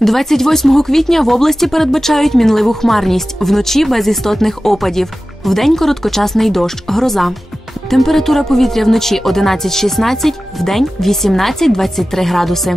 28 квітня в області передбачають мінливу хмарність, вночі без істотних опадів. Вдень короткочасний дощ, гроза. Температура повітря вночі 11-16, вдень 18-23 градуси.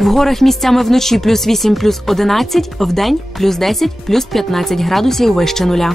В горах місцями вночі плюс 8, плюс 11, вдень плюс 10, плюс 15 градусів вище нуля.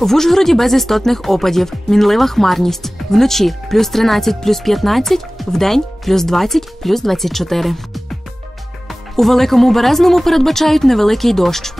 В Ужгороді без істотних опадів. Мінлива хмарність. Вночі плюс 13, плюс 15, вдень плюс 20, плюс 24. У Великому Березному передбачають невеликий дощ.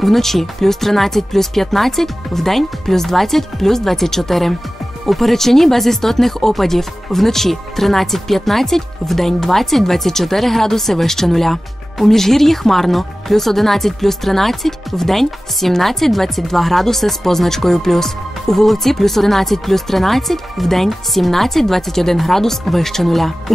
Вночі плюс 13, плюс 15, вдень плюс 20, плюс 24. У Перечині без істотних опадів. Вночі 13-15, вдень 20-24 градуси вище нуля. У Міжгір'ї хмарно плюс 11, плюс 13, вдень 17-22 градуси з позначкою плюс. У Воловці плюс 11, плюс 13, вдень 17-21 градус вище нуля. У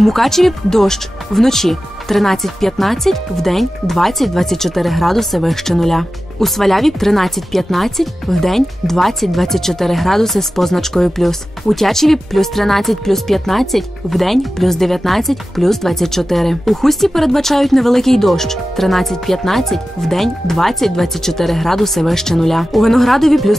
Мукачеві дощ вночі 13-15, вдень 20-24 градуси вище нуля. У Сваляві 13-15, вдень 20-24 градуси з позначкою плюс. У Тячеві плюс 13, плюс 15, вдень плюс 19, плюс 24. У Хусті передбачають невеликий дощ 13-15, вдень 20-24 градуси вище нуля. У Виноградові плюс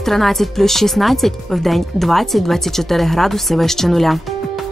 13, плюс 16, вдень 20-24 градуси вище нуля.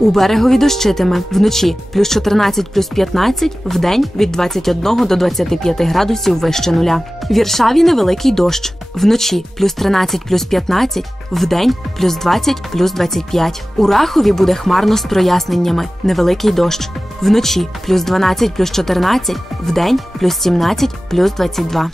У берегові дощитиме вночі плюс 14 плюс 15, вдень від 21 до 25 градусів вище нуля. В Віршаві невеликий дощ. Вночі плюс 13 плюс 15, вдень плюс 20 плюс 25. У Рахові буде хмарно з проясненнями. Невеликий дощ. Вночі плюс 12 плюс 14, вдень плюс 17 плюс 22.